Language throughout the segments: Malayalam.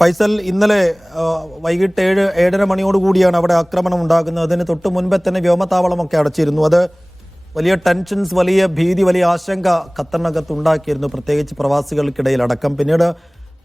ഫൈസൽ ഇന്നലെ വൈകിട്ട് ഏഴ് ഏഴര മണിയോട് കൂടിയാണ് അവിടെ ആക്രമണം ഉണ്ടാകുന്നത്. അതിന് തൊട്ട് മുൻപേ തന്നെ വ്യോമത്താവളമൊക്കെ അടച്ചിരുന്നു. അത് വലിയ ടെൻഷൻസ് വലിയ ഭീതി വലിയ ആശങ്ക ഖത്തറിനകത്ത് ഉണ്ടാക്കിയിരുന്നു പ്രത്യേകിച്ച് പ്രവാസികൾക്കിടയിൽ അടക്കം. പിന്നീട്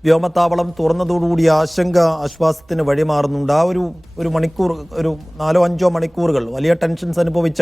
വ്യോമത്താവളം തുറന്നതോടുകൂടി ആശങ്ക ആശ്വാസത്തിന് വഴിമാറുന്നുണ്ട്. ആ ഒരു ഒരു മണിക്കൂർ ഒരു നാലോ അഞ്ചോ മണിക്കൂറുകൾ വലിയ ടെൻഷൻസ് അനുഭവിച്ച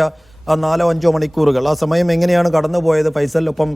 ആ നാലോ അഞ്ചോ മണിക്കൂറുകൾ. ആ സമയം എങ്ങനെയാണ് കടന്നുപോയത്? ഫൈസൽ ഒപ്പം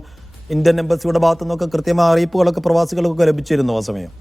ഇന്ത്യൻ എംബസിയുടെ ഭാഗത്തു നിന്നൊക്കെ കൃത്യമായ അറിയിപ്പുകളൊക്കെ പ്രവാസികൾക്കൊക്കെ ലഭിച്ചിരുന്നു ആ സമയം?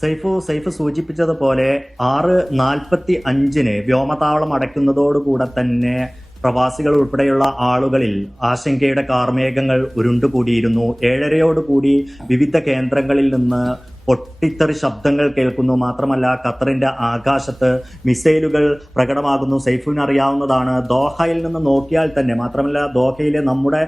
സൈഫു സൈഫ് സൂചിപ്പിച്ചതുപോലെ ആറ് നാൽപ്പത്തി അഞ്ചിന് വ്യോമതാവളം അടയ്ക്കുന്നതോടുകൂടെ തന്നെ പ്രവാസികൾ ഉൾപ്പെടെയുള്ള ആളുകളിൽ ആശങ്കയുടെ കാർമേഘങ്ങൾ ഉരുണ്ടുകൂടിയിരുന്നു. ഏഴരയോടുകൂടി വിവിധ കേന്ദ്രങ്ങളിൽ നിന്ന് പൊട്ടിത്തെറി ശബ്ദങ്ങൾ കേൾക്കുന്നു. മാത്രമല്ല ഖത്തറിന്റെ ആകാശത്ത് മിസൈലുകൾ പ്രകടമാകുന്നു. സൈഫുവിന് അറിയാവുന്നതാണ് ദോഹയിൽ നിന്ന് നോക്കിയാൽ തന്നെ. മാത്രമല്ല ദോഹയിലെ നമ്മുടെ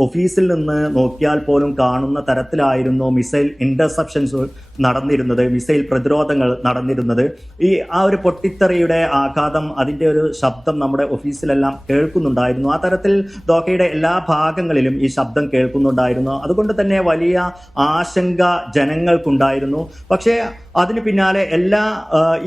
ഓഫീസിൽ നിന്ന് നോക്കിയാൽ പോലും കാണുന്ന തരത്തിലായിരുന്നു മിസൈൽ ഇന്റർസെപ്ഷൻസ് നടന്നിരുന്നത് മിസൈൽ പ്രതിരോധങ്ങൾ നടന്നിരുന്നത്. ഈ ആ ഒരു പൊട്ടിത്തെറിയുടെ ആഘാതം അതിന്റെ ഒരു ശബ്ദം നമ്മുടെ ഓഫീസിലെല്ലാം കേൾക്കുന്നുണ്ടായിരുന്നു. ആ തരത്തിൽ ദോഹയുടെ എല്ലാ ഭാഗങ്ങളിലും ഈ ശബ്ദം കേൾക്കുന്നുണ്ടായിരുന്നു. അതുകൊണ്ട് തന്നെ വലിയ ആശങ്ക ജനങ്ങൾക്കുണ്ടായിരുന്നു. പക്ഷേ അതിന് പിന്നാലെ എല്ലാ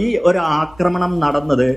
ഈ ഒരു ആക്രമണം നടന്നത്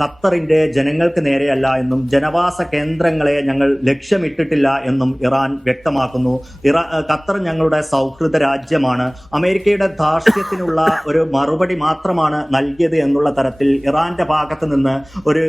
ഖത്തറിന്റെ ജനങ്ങൾക്ക് നേരെയല്ല എന്നും ജനവാസ കേന്ദ്രങ്ങളെ ഞങ്ങൾ ലക്ഷ്യമിട്ടിട്ടില്ല എന്നും ഇറാൻ വ്യക്തമാക്കുന്നു. ഇറാ ഖത്തർ ഞങ്ങളുടെ സൗഹൃദ രാജ്യമാണ്. അമേരിക്കയുടെ ധാർഷ്ട്യത്തിനുള്ള ഒരു മറുപടി മാത്രമാണ് നൽകിയത് എന്നുള്ള തരത്തിൽ ഇറാന്റെ ഭാഗത്ത് നിന്ന് ഒരു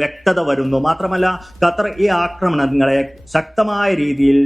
വ്യക്തത വരുന്നു. മാത്രമല്ല ഖത്തർ ഈ ആക്രമണങ്ങളെ ശക്തമായ രീതിയിൽ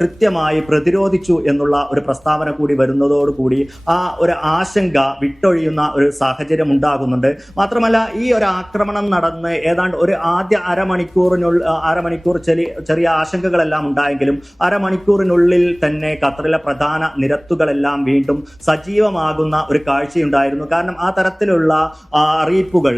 കൃത്യമായി പ്രതിരോധിച്ചു എന്നുള്ള ഒരു പ്രസ്താവന കൂടി വരുന്നതോടുകൂടി ആ ഒരു ആശങ്ക വിട്ടൊഴിയുന്ന ഒരു സാഹചര്യം ഉണ്ടാകുന്നുണ്ട്. മാത്രമല്ല ഈ ഒരു ആക്രമണം നടന്ന് ഏതാണ്ട് ഒരു ആദ്യ അരമണിക്കൂറിനുള്ള അരമണിക്കൂർ ചെറിയ ചെറിയ ആശങ്കകളെല്ലാം ഉണ്ടായെങ്കിലും അരമണിക്കൂറിനുള്ളിൽ തന്നെ ഖത്തറിലെ പ്രധാന നിരത്തുകളെല്ലാം വീണ്ടും സജീവമാകുന്ന ഒരു കാഴ്ചയുണ്ടായിരുന്നു. കാരണം ആ തരത്തിലുള്ള ആ, അറിയിപ്പുകൾ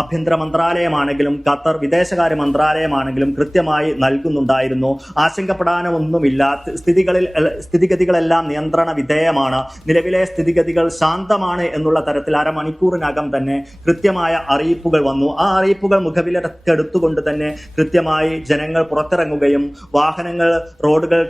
ആഭ്യന്തര മന്ത്രാലയമാണെങ്കിലും ഖത്തർ വിദേശകാര്യ മന്ത്രാലയമാണെങ്കിലും കൃത്യമായി നൽകുന്നുണ്ടായിരുന്നു. ആശങ്കപ്പെടാനൊന്നുമില്ല. സ്ഥിതികളിൽ സ്ഥിതിഗതികളെല്ലാം നിയന്ത്രണ വിധേയമാണ്. നിലവിലെ സ്ഥിതിഗതികൾ ശാന്തമാണ് എന്നുള്ള തരത്തിൽ അരമണിക്കൂറിനകം തന്നെ കൃത്യമായ അറിയിപ്പുകൾ വന്നു. ആ അറിയിപ്പുകൾ മുഖവിലക്കെടുത്തുകൊണ്ട് തന്നെ കൃത്യമായി ജനങ്ങൾ പുറത്തിറങ്ങുകയും വാഹനങ്ങൾ റോഡുകൾ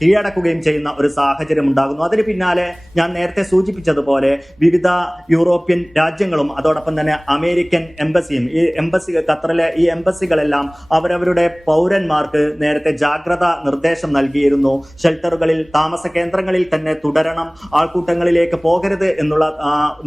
കീഴടക്കുകയും ചെയ്യുന്ന ഒരു സാഹചര്യം ഉണ്ടാകുന്നു. അതിന് പിന്നാലെ ഞാൻ നേരത്തെ സൂചിപ്പിച്ചതുപോലെ വിവിധ യൂറോപ്യൻ രാജ്യങ്ങളും അതോടൊപ്പം തന്നെ അമേരിക്കൻ എംബസിയും ഈ എംബസി ഖത്തറിലെ ഈ എംബസികളെല്ലാം അവരവരുടെ പൗരന്മാർക്ക് നേരത്തെ ജാഗ്രത നിർദ്ദേശം നൽകിയിരുന്നു. ഷെൽട്ടറുകളിൽ താമസ കേന്ദ്രങ്ങളിൽ തന്നെ തുടരണം. ആൾക്കൂട്ടങ്ങളിലേക്ക് പോകരുത് എന്നുള്ള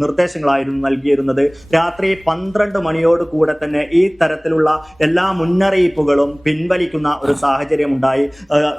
നിർദ്ദേശങ്ങളായിരുന്നു നൽകിയിരുന്നത്. രാത്രി പന്ത്രണ്ട് മണിയോട് കൂടെ തന്നെ ഈ തരത്തിലുള്ള എല്ലാ മുന്നറിയിപ്പുകളും പിൻവലിക്കുന്ന ഒരു സാഹചര്യം ഉണ്ടായി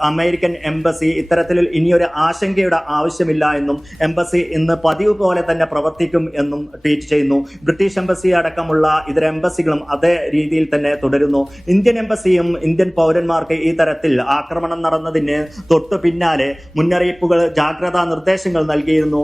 അമേരിക്കൻ എംബസി ഇത്തരത്തിൽ ഇനിയൊരു ആശങ്കയുടെ ആവശ്യമില്ല എന്നും എംബസി ഇന്ന് പതിവ് പോലെ തന്നെ പ്രവർത്തിക്കും എന്നും ട്വീറ്റ് ചെയ്യുന്നു. ബ്രിട്ടീഷ് എംബസി അടക്കമുള്ള ഇതര എംബസികളും അതേ രീതിയിൽ തന്നെ തുടരുന്നു. ഇന്ത്യൻ എംബസിയും ഇന്ത്യൻ പൗരന്മാർക്ക് ഈ തരത്തിൽ ആക്രമണം നടന്നതിന് തൊട്ടു പിന്നാലെ മുന്നറിയിപ്പുകൾ ജാഗ്രതാ നിർദ്ദേശങ്ങൾ നൽകിയിരുന്നു.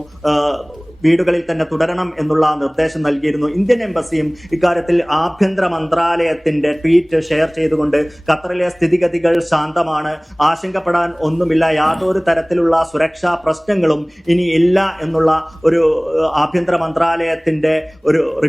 വീടുകളിൽ തന്നെ തുടരണം എന്നുള്ള നിർദ്ദേശം നൽകിയിരുന്നു. ഇന്ത്യൻ എംബസിയും ഇക്കാര്യത്തിൽ ആഭ്യന്തര മന്ത്രാലയത്തിന്റെ ട്വീറ്റ് ഷെയർ ചെയ്തുകൊണ്ട് ഖത്തറിലെ സ്ഥിതിഗതികൾ ശാന്തമാണ്. ആശങ്കപ്പെടാൻ ഒന്നുമില്ല. യാതൊരു തരത്തിലുള്ള സുരക്ഷാ പ്രശ്നങ്ങളും ഇനി ഇല്ല എന്നുള്ള ഒരു ആഭ്യന്തര മന്ത്രാലയത്തിന്റെ ഒരു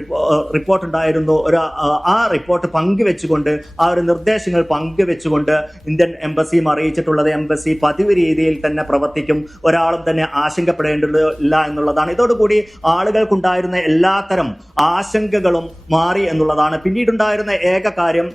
റിപ്പോർട്ട് ഉണ്ടായിരുന്നു. ഒരു ആ- റിപ്പോർട്ട് പങ്കുവെച്ചുകൊണ്ട് ആ ഒരു നിർദ്ദേശങ്ങൾ പങ്കുവെച്ചുകൊണ്ട് ഇന്ത്യൻ എംബസിയും അറിയിച്ചിട്ടുള്ളത് എംബസി പതിവ് രീതിയിൽ തന്നെ പ്രവർത്തിക്കും. ഒരാളും തന്നെ ആശങ്കപ്പെടേണ്ടതില്ല എന്നുള്ളതാണ്. ഇതോടുകൂടി ആളുകൾക്കുണ്ടായിരുന്ന എല്ലാത്തരം ആശങ്കകളും മാറി എന്നുള്ളതാണ്. പിന്നീടുണ്ടായിരുന്ന ഏക കാര്യം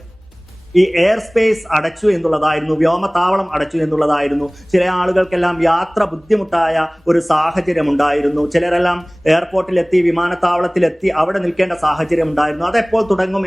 ഈ എയർ സ്പേസ് അടച്ചു എന്നുള്ളതായിരുന്നു വ്യോമതാവളം അടച്ചു എന്നുള്ളതായിരുന്നു. ചില ആളുകൾക്കെല്ലാം യാത്ര ബുദ്ധിമുട്ടായ ഒരു സാഹചര്യം ഉണ്ടായിരുന്നു ചിലരെല്ലാം എയർപോർട്ടിലെത്തി വിമാനത്താവളത്തിലെത്തി അവിടെ നിൽക്കേണ്ട സാഹചര്യം ഉണ്ടായിരുന്നു അതെപ്പോൾ തുടങ്ങും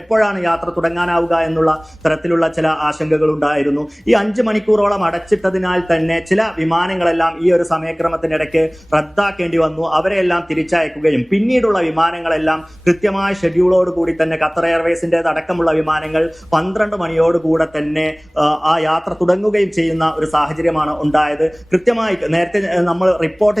എപ്പോഴാണ് യാത്ര തുടങ്ങാനാവുക എന്നുള്ള തരത്തിലുള്ള ചില ആശങ്കകൾ ഉണ്ടായിരുന്നു ഈ അഞ്ച് മണിക്കൂറോളം അടച്ചിട്ടതിനാൽ തന്നെ ചില വിമാനങ്ങളെല്ലാം ഈ ഒരു സമയക്രമത്തിനിടയ്ക്ക് റദ്ദാക്കേണ്ടി വന്നു. അവരെല്ലാം തിരിച്ചയക്കുകയും പിന്നീടുള്ള വിമാനങ്ങളെല്ലാം കൃത്യമായ ഷെഡ്യൂളോട് കൂടി തന്നെ ഖത്തർ എയർവേസിന്റെ അടക്കമുള്ള വിമാനങ്ങൾ പന്ത്രണ്ട് മണിയോടുകൂടെ തന്നെ ആ, യാത്ര തുടങ്ങുകയും ചെയ്യുന്ന ഒരു സാഹചര്യമാണ് ഉണ്ടായത്. കൃത്യമായി നേരത്തെ നമ്മൾ റിപ്പോർട്ട്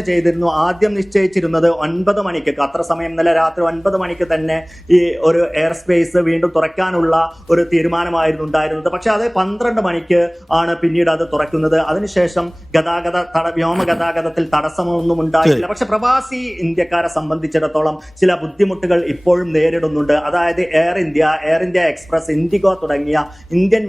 ചെയ്തിരുന്നു. ആദ്യം നിശ്ചയിച്ചിരുന്നത് ഒൻപത് മണിക്ക്. അത്ര സമയം ഇന്നലെ രാത്രി ഒൻപത് മണിക്ക് തന്നെ ഈ ഒരു എയർ സ്പേസ് വീണ്ടും തുറക്കാനുള്ള ഒരു തീരുമാനമായിരുന്നു ഉണ്ടായിരുന്നത്. പക്ഷെ അത് പന്ത്രണ്ട് മണിക്ക് ആണ് പിന്നീട് അത് തുറക്കുന്നത്. അതിനുശേഷം ഗതാഗത തട വ്യോമ ഗതാഗതത്തിൽ തടസ്സമൊന്നും ഉണ്ടായിട്ടില്ല. പക്ഷെ പ്രവാസി ഇന്ത്യക്കാരെ സംബന്ധിച്ചിടത്തോളം ചില ബുദ്ധിമുട്ടുകൾ ഇപ്പോഴും നേരിടുന്നുണ്ട്. അതായത് Air India Air India Express IndiGo തുടങ്ങിയ ഇന്ത്യൻ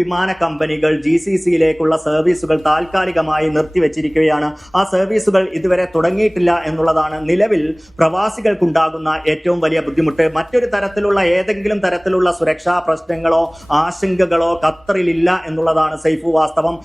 വിമാന കമ്പനികൾ ജി സി സിയിലേക്കുള്ള സർവീസുകൾ താൽക്കാലികമായി നിർത്തിവെച്ചിരിക്കുകയാണ്. ആ സർവീസുകൾ ഇതുവരെ തുടങ്ങിയിട്ടില്ല എന്നുള്ളതാണ് നിലവിൽ പ്രവാസികൾക്കുണ്ടാകുന്ന ഏറ്റവും വലിയ ബുദ്ധിമുട്ട്. മറ്റൊരു തരത്തിലുള്ള ഏതെങ്കിലും തരത്തിലുള്ള സുരക്ഷാ പ്രശ്നങ്ങളോ ആശങ്കകളോ ഖത്തറിലില്ല എന്നുള്ളതാണ് സൈഫു വാസ്തവം.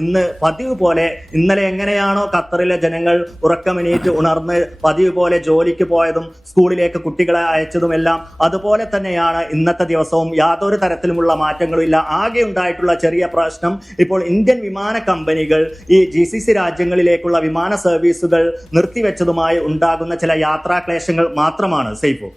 ഇന്ന് പതിവ് പോലെ ഇന്നലെ എങ്ങനെയാണോ ഖത്തറിലെ ജനങ്ങൾ ഉറക്കമിനീറ്റ് ഉണർന്ന് പതിവ് പോലെ ജോലിക്ക് പോയതും സ്കൂളിലേക്ക് കുട്ടികളെ അയച്ചതുമെല്ലാം അതുപോലെ തന്നെയാണ് ഇന്നത്തെ ദിവസവും യാതൊരു തരത്തിലുമുള്ള മാറ്റങ്ങളും ഇല്ല ആകെ ഉണ്ടായിട്ടുള്ള ചെറിയ പ്രശ്നം ഇപ്പോൾ ഇന്ത്യൻ വിമാന കമ്പനികൾ ഈ ജി സി സി രാജ്യങ്ങളിലേക്കുള്ള വിമാന സർവീസുകൾ നിർത്തിവെച്ചതുമായി ഉണ്ടാകുന്ന ചില യാത്രാക്ലേശങ്ങൾ മാത്രമാണ്. സൈഫോ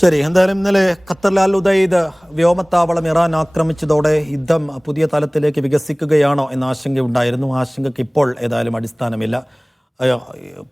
ശരി എന്തായാലും ഇന്നലെ ഖത്തർലാൽ ഉദൈദ് വ്യോമത്താവളം ഇറാൻ ആക്രമിച്ചതോടെ യുദ്ധം പുതിയ തലത്തിലേക്ക് വികസിക്കുകയാണോ എന്ന ആശങ്കയുണ്ടായിരുന്നു. ആശങ്കയ്ക്ക് ഇപ്പോൾ ഏതായാലും അടിസ്ഥാനമില്ല.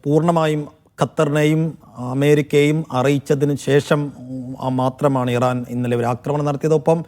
പൂർണമായും ഖത്തറിനെയും അമേരിക്കയും അറിയിച്ചതിന് ശേഷം മാത്രമാണ് ഇറാൻ ഇന്നലെ ഒരു ആക്രമണം നടത്തിയതൊപ്പം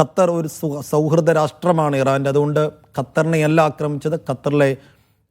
ഖത്തർ ഒരു സൗഹൃദ രാഷ്ട്രമാണ് ഇറാന്റെ. അതുകൊണ്ട് ഖത്തറിനെയല്ല ആക്രമിച്ചത് ഖത്തറിലെ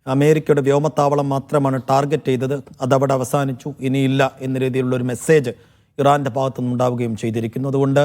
അമേരിക്കയുടെ വ്യോമത്താവളം മാത്രമാണ് ടാർഗറ്റ് ചെയ്തത്. അതവിടെ അവസാനിച്ചു ഇനിയില്ല എന്ന രീതിയിലുള്ള ഒരു മെസ്സേജ് ഇറാന്റെ ഭാഗത്തു നിന്നുണ്ടാവുകയും ചെയ്തിരിക്കുന്നു. അതുകൊണ്ട്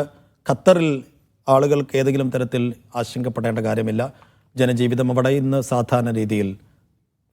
ഖത്തറിൽ ആളുകൾക്ക് ഏതെങ്കിലും തരത്തിൽ ആശങ്കപ്പെടേണ്ട കാര്യമില്ല. ജനജീവിതം അവിടെ ഇന്ന് സാധാരണ രീതിയിൽ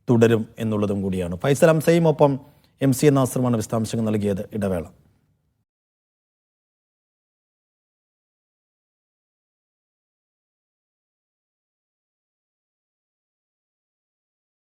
തുടരും എന്നുള്ളതും കൂടിയാണ്. ഫൈസൽ അംസയും ഒപ്പം എം സി നാസറുമാണ് വിശദാംശങ്ങൾ നൽകിയത്. ഇടവേള.